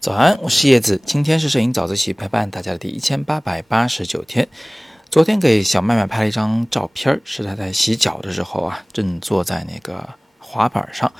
早安，我是叶子，今天是摄影早自习陪伴大家的第一千八百八十九天。昨天给小麦麦拍了一张照片，是他在洗脚的时候啊，正坐在那个滑板上。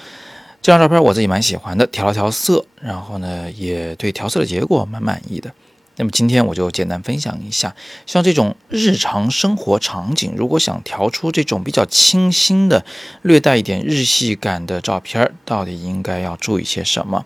这张照片我自己蛮喜欢的，调了调色，然后呢，也对调色的结果蛮满意的。那么今天我就简单分享一下，像这种日常生活场景，如果想调出这种比较清新的、略带一点日系感的照片，到底应该要注意些什么？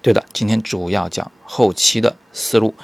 对的，今天主要讲后期的思路。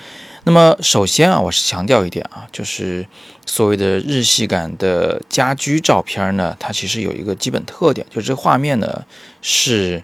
那么首先啊，我是强调一点啊，就是所谓的日系感的家居照片呢，它其实有一个基本特点，就是画面呢是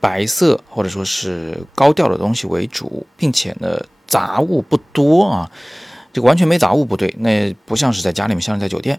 白色或者说是高调的东西为主，并且呢杂物不多啊。这个完全没杂物不对，那不像是在家里面，像是在酒店。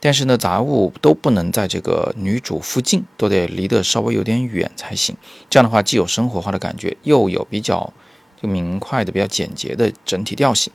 但是呢，杂物都不能在这个女主附近，都得离得稍微有点远才行。这样的话，既有生活化的感觉，又有比较就明快的、比较简洁的整体调性。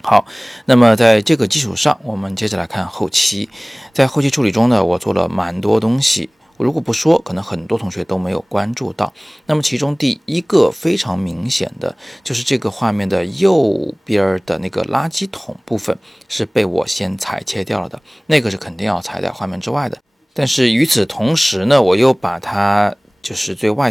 好，那么在这个基础上，我们接着来看后期。在后期处理中呢，我做了蛮多东西。我如果不说，可能很多同学都没有关注到。那么其中第一个非常明显的就是这个画面的右边的那个垃圾桶部分是被我先裁切掉了的，那个是肯定要裁在画面之外的。但是与此同时呢，我又把它就是最外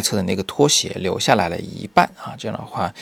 侧的那个拖鞋留下来了一半啊，这样的话，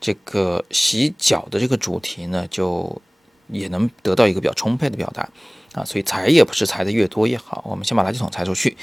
这个洗脚的这个主题呢，就也能得到一个比较充沛的表达。啊，所以裁也不是裁的越多越好，我们先把垃圾桶裁出去。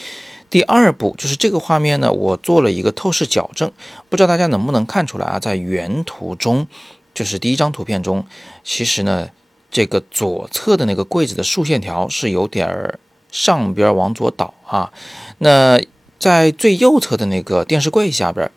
第二步就是这个画面呢，我做了一个透视矫正，不知道大家能不能看出来啊？在原图中，就是第一张图片中，其实呢，这个左侧的那个柜子的竖线条是有点儿上边往左倒啊。那在最右侧的那个电视柜下边，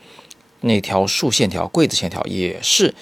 那条竖线条柜子线条也是。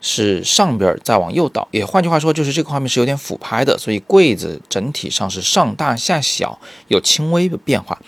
是上边再往右倒，也换句话说，就是这个画面是有点俯拍的，所以柜子整体上是上大下小，有轻微的变化。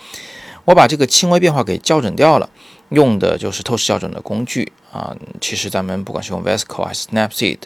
我把这个轻微变化给校准掉了，用的就是透视校准的工具啊。其实咱们不管是用 VSCO 还是 Snapseed，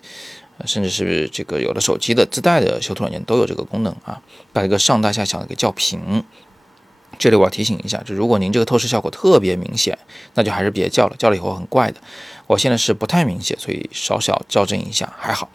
甚至是这个有的手机的自带的修图软件都有这个功能啊，把这个上大下小的给校平。这里我要提醒一下，就如果您这个透视效果特别明显，那就还是别叫了，叫了以后很怪的。我现在是不太明显，所以稍稍校正一下还好。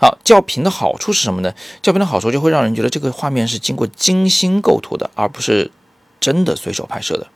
好，校平的好处是什么呢？校平的好处就会让人觉得这个画面是经过精心构图的，而不是真的随手拍摄的。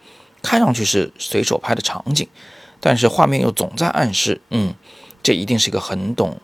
看上去是随手拍的场景，但是画面又总在暗示，嗯，这一定是一个很懂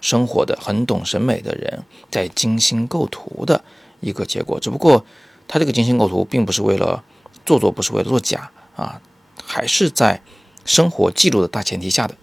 生活的、很懂审美的人在精心构图的一个结果。只不过。它这个精心构图并不是为了做作，不是为了作假啊，还是在生活记录的大前提下的。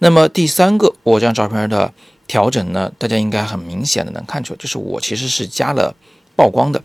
那么第三个，我这张照片的调整呢，大家应该很明显的能看出来，就是我其实是加了曝光的。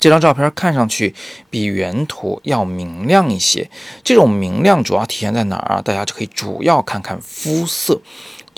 这张照片看上去比原图要明亮一些，这种明亮主要体现在哪儿啊？大家就可以主要看看肤色。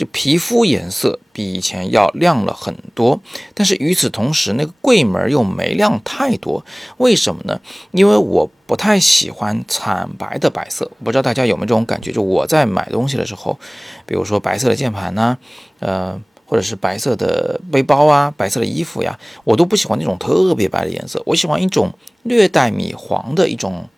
就皮肤颜色比以前要亮了很多，但是与此同时，那个柜门又没亮太多。为什么呢？因为我不太喜欢惨白的白色。不知道大家有没有这种感觉？就我在买东西的时候，比如说白色的键盘呢，呃，或者是白色的背包啊，白色的衣服呀，我都不喜欢那种特别白的颜色。我喜欢一种略带米黄的一种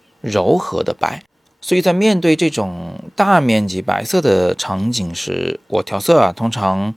柔和的白。所以在面对这种大面积白色的场景时，我调色啊，通常，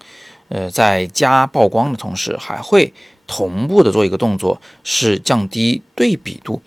呃，在加曝光的同时，还会同步的做一个动作，是降低对比度。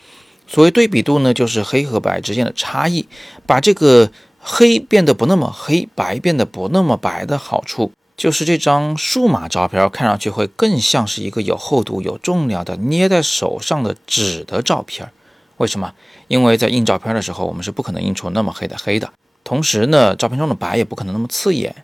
所谓对比度呢，就是黑和白之间的差异，把这个黑变得不那么黑，白变得不那么白的好处，就是这张数码照片看上去会更像是一个有厚度、有重量的捏在手上的纸的照片。为什么？因为在印照片的时候，我们是不可能印出那么黑的黑的。同时呢，照片中的白也不可能那么刺眼，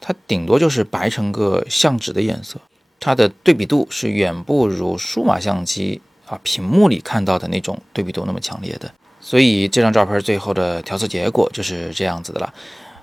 它顶多就是白成个相纸的颜色。它的对比度是远不如数码相机啊屏幕里看到的那种对比度那么强烈的。所以这张照片最后的调色结果就是这样子的了。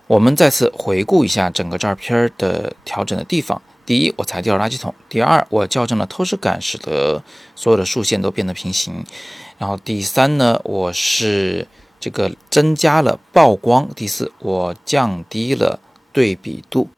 我们再次回顾一下整个照片的调整的地方。第一，我裁掉了垃圾桶；第二，我校正了透视感，使得所有的竖线都变得平行。然后第三呢，我是这个增加了曝光；第四，我降低了对比度。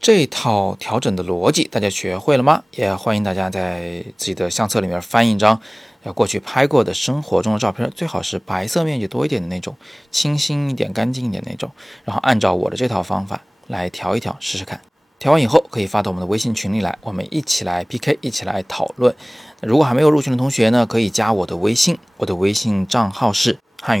这套调整的逻辑大家学会了吗？也欢迎大家在自己的相册里面翻一张，要过去拍过的生活中的照片，最好是白色面积多一点的那种，清新一点、干净一点那种。然后按照我的这套方法来调一调，试试看。调完以后可以发到我们的微信群里来，我们一起来 PK，一起来讨论。如果还没有入群的同学呢，可以加我的微信，我的微信账号是汉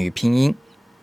语拼音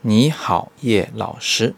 你好叶老师。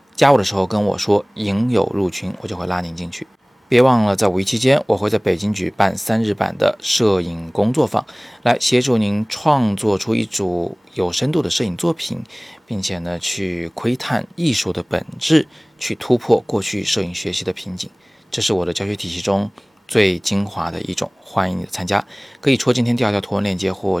加我的时候跟我说“影友入群”，我就会拉您进去。别忘了，在五一期间，我会在北京举办三日版的摄影工作坊，来协助您创作出一组有深度的摄影作品，并且呢，去窥探艺术的本质，去突破过去摄影学习的瓶颈。这是我的教学体系中最精华的一种，欢迎你的参加。可以戳今天第二条图文链接，或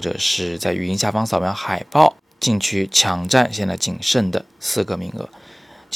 者是在语音下方扫描海报进去抢占现在仅剩的四个名额。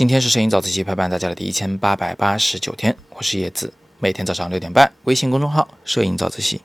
今天是摄影早自习陪伴大家的第一千八百八十九天，我是叶子，每天早上六点半，微信公众号“摄影早自习”，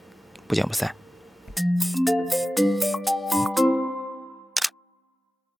不见不散。